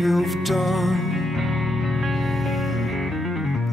you've done.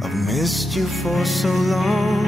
I've missed you for so long.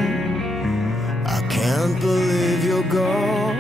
I can't believe you're gone.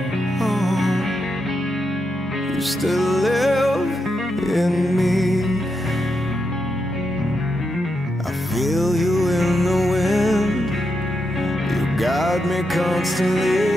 You still live in me. I feel you in the wind. You guide me constantly.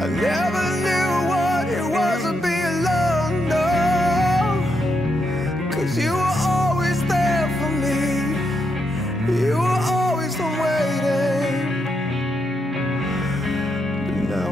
I never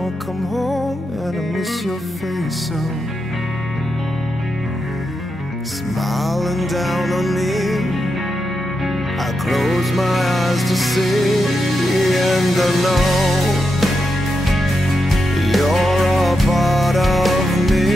I come home and I miss your face so. Smiling down on me. I close my eyes to see, and I know you're a part of me,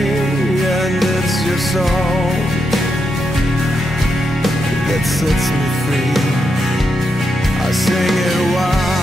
and it's your song that sets me free. I sing it wild.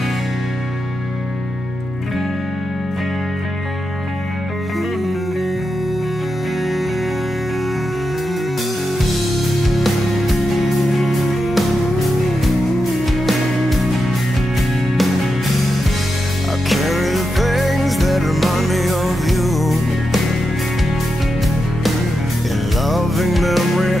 Loving memory of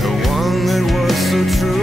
the one that was so true.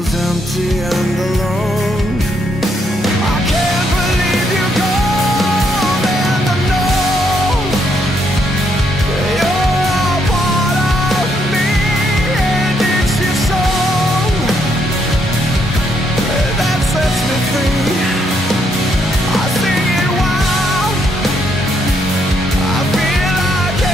Feels empty and alone.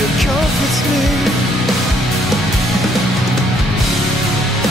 It comforts me.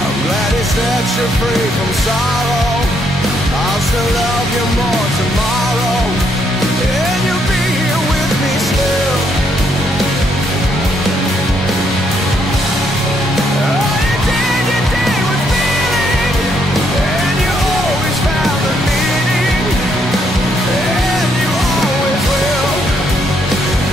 I'm glad he set you free from sorrow. I'll still love you more tomorrow.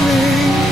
Me